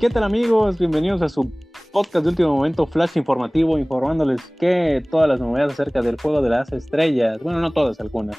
¿Qué tal amigos? Bienvenidos a su podcast de último momento, flash informativo, informándoles que todas las novedades acerca del juego de las estrellas, bueno, no todas, algunas,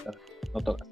no todas.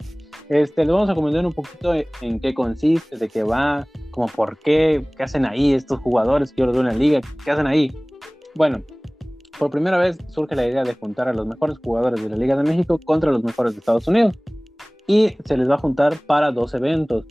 Este, les vamos a comentar un poquito en qué consiste, de qué va, como por qué, qué hacen ahí estos jugadores que yo en la liga, qué hacen ahí. Bueno, por primera vez surge la idea de juntar a los mejores jugadores de la Liga de México contra los mejores de Estados Unidos. Y se les va a juntar para dos eventos.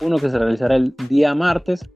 Uno que se realizará el día martes,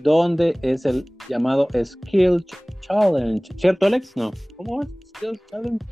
donde es el llamado Skill Challenge. ¿Cierto, Alex? No. ¿Cómo es? Skill Challenge.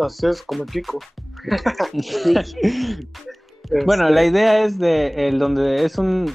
Así es, como Kiko. bueno, la este idea es de el donde es un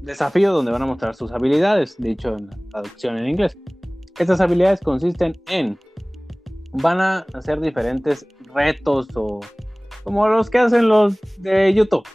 desafío donde van a mostrar sus habilidades, dicho en la traducción en inglés. Estas habilidades consisten en van a hacer diferentes retos o como los que hacen los de YouTube.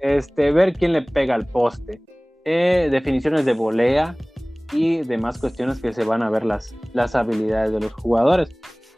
Este, ver quién le pega al poste. Eh, definiciones de volea y demás cuestiones que se van a ver las, las habilidades de los jugadores.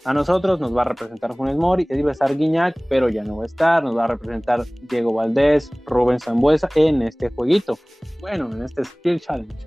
A nosotros nos va a representar Funes Mori, iba a estar Guiñac, pero ya no va a estar. Nos va a representar Diego Valdés, Rubén Zambuesa en este jueguito. Bueno, en este Skill Challenge.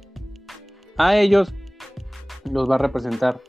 A ellos los va a representar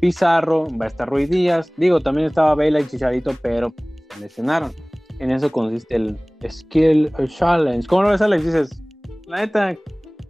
Pizarro, va a estar Ruiz Díaz. Digo, también estaba Vela y Chicharito, pero lesionaron. En eso consiste el Skill Challenge. ¿Cómo lo ves, Alex? Dices, la neta,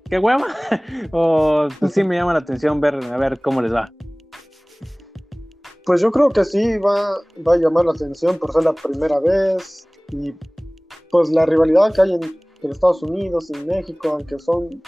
qué hueva. o pues, sí me llama la atención ver, a ver cómo les va. Pues yo creo que sí va, va a llamar la atención por ser la primera vez y pues la rivalidad que hay en, Estados Unidos y México, aunque son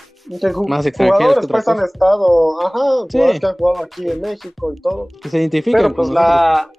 más jugadores pues han estado, ajá, jugadores que han jugado aquí en México y todo. Que se identifican. Pero pues la,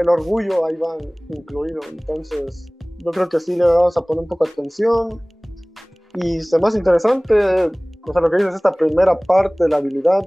el orgullo ahí va incluido, entonces yo creo que sí le vamos a poner un poco de atención y se más interesante, o sea, lo que dices, esta primera parte de la habilidad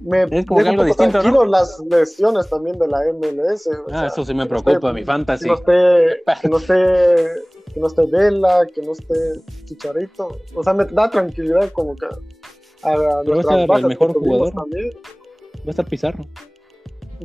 me es como algo distinto, ¿no? las lesiones también de la MLS. Ah, eso sí me preocupa, mi fantasy. Que no, esté, que no esté, que no esté Vela, que no esté Chicharito. O sea, me da tranquilidad como que a, a Pero va a estar el mejor jugador. También. Va a estar Pizarro.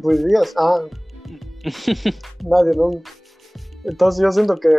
Ruiz Díaz, ah. Nadie nunca. Entonces yo siento que,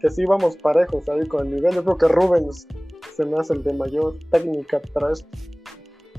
que sí vamos parejos ahí con el nivel. Yo creo que Rubens se me hace el de mayor técnica para esto.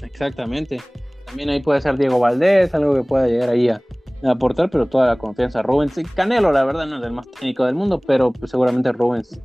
Exactamente. También ahí puede ser Diego Valdés, algo que pueda llegar ahí a, aportar, pero toda la confianza Rubens. Canelo, la verdad, no es el más técnico del mundo, pero pues, seguramente Rubens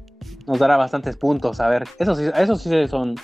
nos dará bastantes puntos. A ver, eso sí, eso sí son,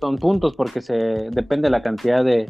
son puntos porque se depende la cantidad de,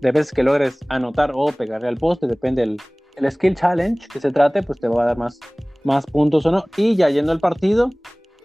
veces que logres anotar o pegarle al poste, depende el, el skill challenge que se trate, pues te va a dar más, más puntos o no. Y ya yendo al partido,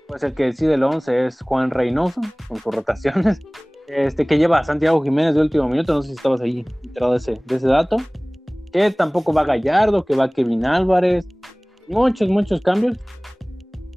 pues el que decide el 11 es Juan Reynoso, con sus rotaciones este, que lleva a Santiago Jiménez de último minuto, no sé si estabas ahí enterado de ese, de ese dato, que tampoco va Gallardo, que va Kevin Álvarez, muchos, muchos cambios,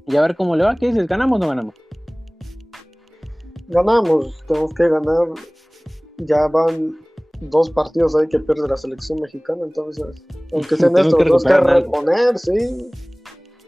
y a ver cómo le va, ¿qué dices? ¿Ganamos o no ganamos? Ganamos, tenemos que ganar, ya van dos partidos ahí que pierde la selección mexicana, entonces, aunque sean estos dos que reponer, sí.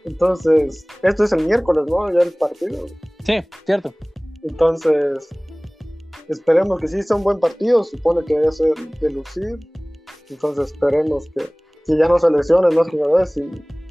Entonces, esto es el miércoles, ¿no? Ya el partido. Sí, cierto. Entonces, esperemos que sí sea un buen partido, supone que debe ser de lucir, entonces esperemos que, si ya no se lesionen los jugadores y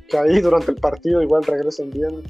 que ahí durante el partido igual regresen bien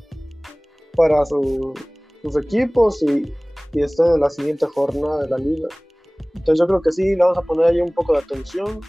para sus equipos y, estén en la siguiente jornada de la liga. Entonces yo creo que sí, le vamos a poner ahí un poco de atención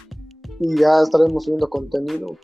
y ya estaremos subiendo contenido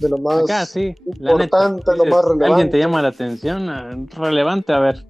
de lo más importante, lo más relevante. ¿Alguien te llama la atención? Relevante, a ver,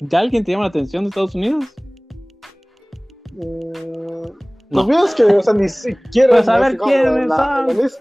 ¿ya alguien te llama la atención de Estados Unidos? Mm, no. Pues que, o sea, ni siquiera. Pues a ver quién es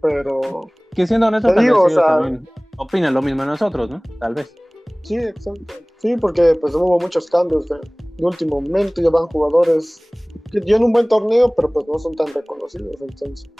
pero. Que siendo honesto, digo, o sea, también opinan lo mismo de nosotros, ¿no? Tal vez. Sí, exacto. Sí, porque pues hubo muchos cambios de, último momento, ya van jugadores que dieron un buen torneo, pero pues no son tan reconocidos, entonces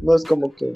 no es como que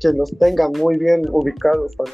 que los tengan muy bien ubicados. Pero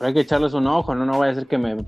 hay que echarles un ojo, no, no vaya a ser que me o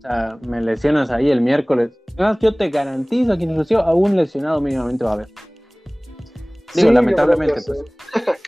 sea, me lesionas ahí el miércoles. Además, yo te garantizo que inclusive a un lesionado mínimamente va a haber. Digo, lamentablemente. Pues.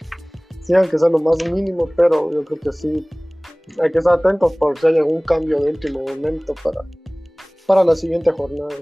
Sí. aunque sea lo más mínimo, pero yo creo que sí. Hay que estar atentos por si hay algún cambio de último momento para, para la siguiente jornada.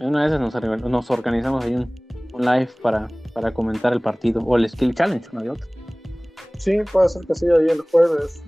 Una vez nos, nos organizamos ahí un, live para, para comentar el partido o el Skill Challenge, una de otra. Sí, puede ser que sí, ahí el jueves.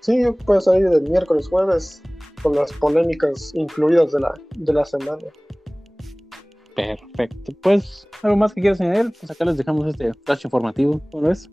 Sí, puede ser ahí del miércoles, jueves, con las polémicas incluidas de la, de la semana. Perfecto. Pues, ¿algo más que quieras añadir? Pues acá les dejamos este flash informativo. ¿Cómo ves?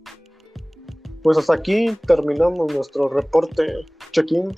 Pues hasta aquí terminamos nuestro reporte check-in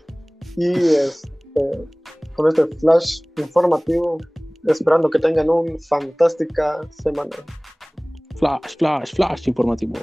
y este, con este flash informativo, esperando que tengan una fantástica semana. Flash, flash, flash informativo.